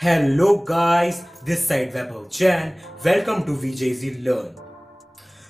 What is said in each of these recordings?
Hello guys, this side Vaibhav Jain. Welcome to VJ Easy Learn.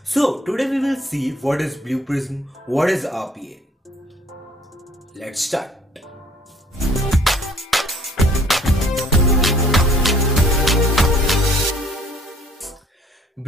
So today we will see what is Blue Prism, what is RPA. Let's start.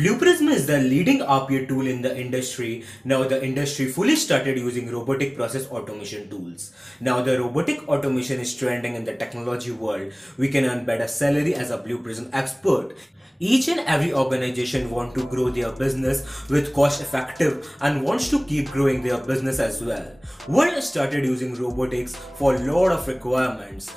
Blue Prism is the leading RPA tool in the industry. Now the industry fully started using robotic process automation tools. Now the robotic automation is trending in the technology world. We can earn better salary as a Blue Prism expert. Each and every organization want to grow their business with cost effective and wants to keep growing their business as well. World started using robotics for a lot of requirements.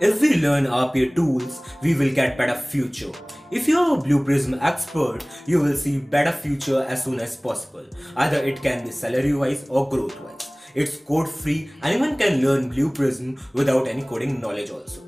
If we learn RPA tools, we will get better future. If you are a Blue Prism expert, you will see better future as soon as possible. Either it can be salary wise or growth wise. It's code free, anyone can learn Blue Prism without any coding knowledge also.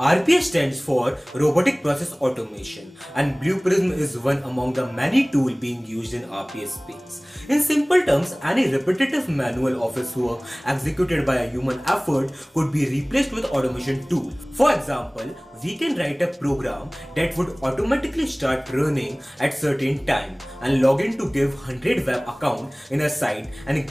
RPA stands for Robotic Process Automation and Blue Prism is one among the many tools being used in RPA space. In simple terms, any repetitive manual office work executed by a human effort could be replaced with automation tool. For example, we can write a program that would automatically start running at certain time and log in to give 100 web account in a site and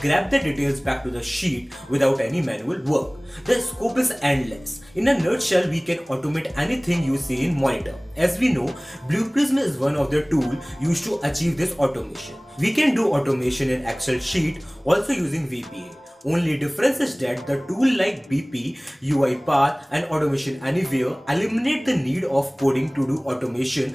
grab the details back to the sheet without any manual work. The scope is endless. In a nutshell, we can automate anything you see in monitor. As we know, Blue Prism is one of the tool used to achieve this automation. We can do automation in Excel sheet also using VBA. Only difference is that the tool like BP, UiPath and Automation Anywhere eliminate the need of coding to do automation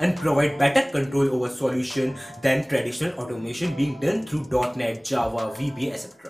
and provide better control over solution than traditional automation being done through .NET, Java, VBA, etc.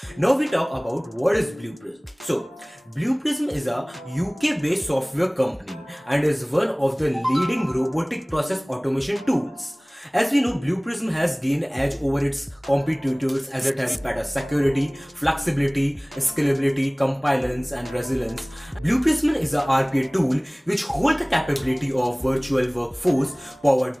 Now we talk about what is Blue Prism. So, Blue Prism is a UK based software company and is one of the leading robotic process automation tools. As we know, Blue Prism has gained edge over its competitors as it has better security, flexibility, scalability, compliance, and resilience. Blue Prism is a RPA tool which holds the capability of virtual workforce powered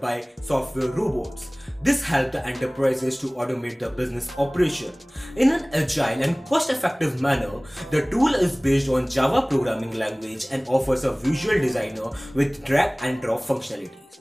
by software robots. This helps the enterprises to automate the business operation. In an agile and cost-effective manner, the tool is based on Java programming language and offers a visual designer with drag and drop functionalities.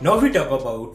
Now we talk about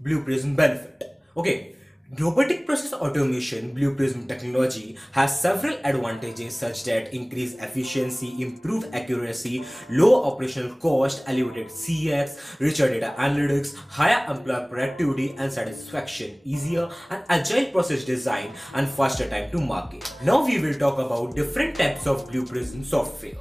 Blue Prism benefit. Okay, robotic process automation Blue Prism technology has several advantages such that increase efficiency, improve accuracy, low operational cost, elevated CX, richer data analytics, higher employee productivity and satisfaction, easier and agile process design and faster time to market. Now we will talk about different types of Blue Prism software.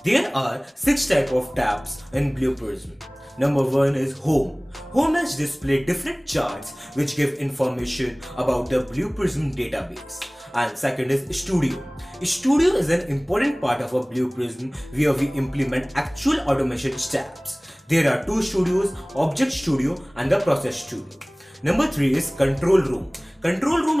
There are six type of tabs in Blue Prism. Number one is Home. Home has displayed different charts which give information about the Blue Prism database. And second is Studio. Studio is an important part of a Blue Prism where we implement actual automation steps. There are two studios, Object Studio and the Process Studio. Number three is Control Room. Control room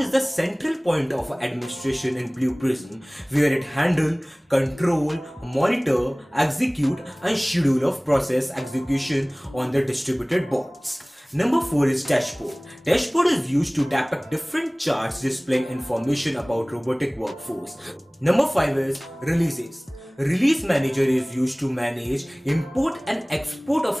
is the central point of administration in Blue Prism where it handle, control, monitor, execute and schedule of process execution on the distributed boards. Number 4 is dashboard. Dashboard is used to depict different charts displaying information about robotic workforce. Number 5 is releases. Release Manager is used to manage import and export of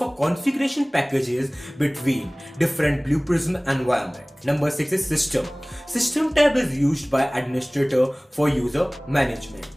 a configuration packages between different Blue Prism environment. Number 6 is System. System tab is used by administrator for user management.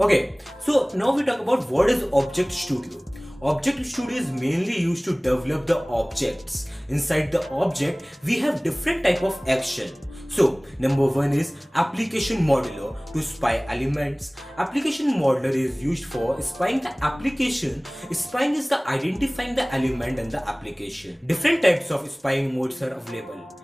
Okay, so now we talk about what is Object Studio. Object Studio is mainly used to develop the objects. Inside the object, we have different type of action so number one is application modeler to spy elements. Application modeler is used for spying the application. Spying is the identifying the element in the application. Different types of spying modes are available.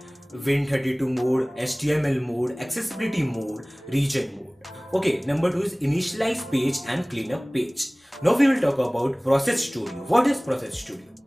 Win32 mode, HTML mode, accessibility mode, region mode. Okay, number two is initialize page and cleanup page. Now we will talk about Process Studio. What is Process Studio?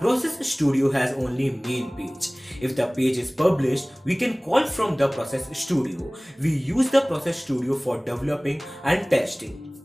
Process Studio has only main page. If the page is published, we can call from the Process Studio. We use the Process Studio for developing and testing.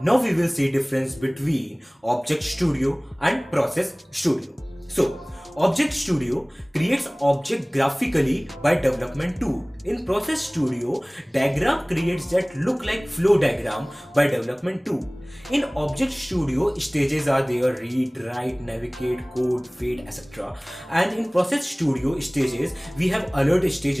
Now we will see difference between Object Studio and Process Studio. So, Object Studio creates object graphically by development tool. In Process Studio, diagram creates that look like flow diagram by development tool. In Object Studio, stages are there read, write, navigate, code, wait, etc. And in Process Studio stages, we have alert stage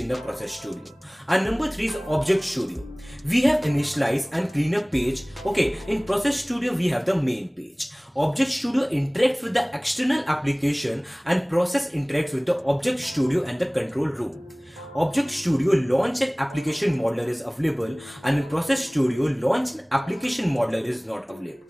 in the Process Studio. And number three is Object Studio. We have initialize and clean up page. Okay, in Process Studio, we have the main page. Object Studio interacts with the external application and Process interacts with the Object Studio and the control room. Object Studio launch an application modeler is available and in Process Studio launch an application modeler is not available.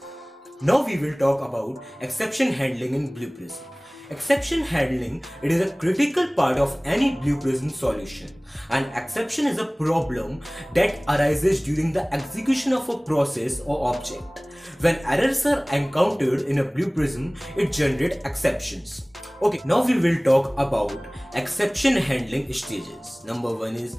Now we will talk about exception handling in Blue Prism. Exception handling it is a critical part of any Blue Prism solution. An exception is a problem that arises during the execution of a process or object. When errors are encountered in a Blue Prism, it generates exceptions. Okay, now we will talk about exception handling stages. Number one is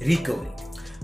recovery.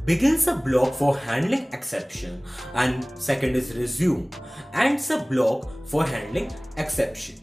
Begins a block for handling exception and second is resume. Ends a block for handling exception.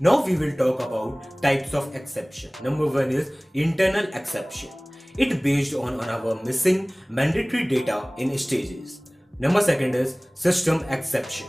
Now we will talk about types of exception. Number one is internal exception. It based on, on our missing mandatory data in stages. Number second is system exception.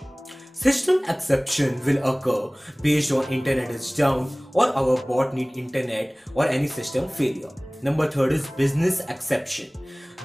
System exception will occur based on internet is down or our bot need internet or any system failure. Number third is business exception.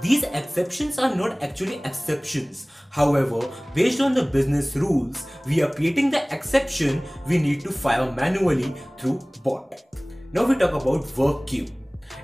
These exceptions are not actually exceptions. However, based on the business rules, we are creating the exception we need to file manually through bot. Now we talk about work queue.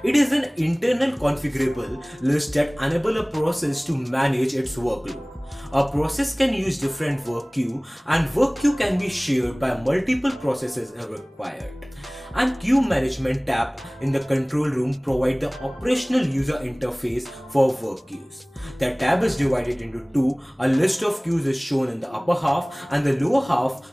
It is an internal configurable list that enable a process to manage its workload. A process can use different work queue and work queue can be shared by multiple processes if required. And queue management tab in the control room provide the operational user interface for work queues. The tab is divided into two. A list of queues is shown in the upper half and the lower half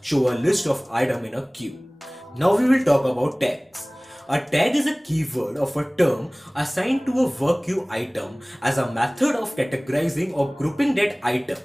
show a list of item in a queue. Now we will talk about tags. A tag is a keyword of a term assigned to a work queue item as a method of categorizing or grouping that item.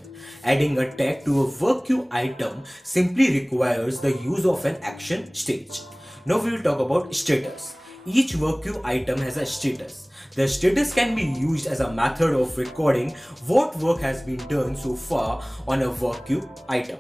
Adding a tag to a work queue item simply requires the use of an action stage. Now we will talk about status. Each work queue item has a status. The status can be used as a method of recording what work has been done so far on a work queue item.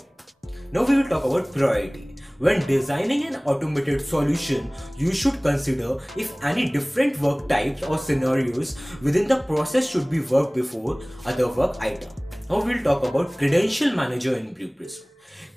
Now we will talk about priority. When designing an automated solution, you should consider if any different work types or scenarios within the process should be worked before other work item. Now we'll talk about Credential Manager in Blue Prism.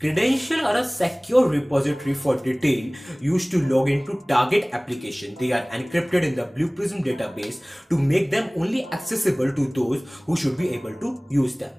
Credential are a secure repository for detail used to log into target application. They are encrypted in the Blue Prism database to make them only accessible to those who should be able to use them.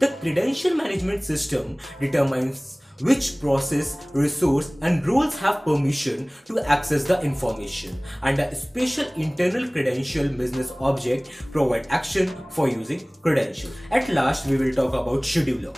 The credential management system determines which process, resource and roles have permission to access the information and a special internal credential business object provide action for using credential. At last we will talk about scheduler.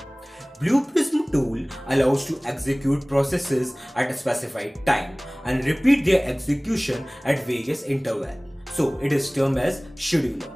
Blue Prism tool allows to execute processes at a specified time and repeat their execution at various intervals. So it is termed as scheduler.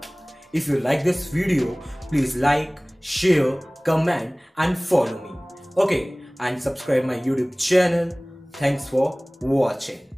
If you like this video, please like, share, comment and follow me. Okay, and subscribe my YouTube channel. Thanks for watching.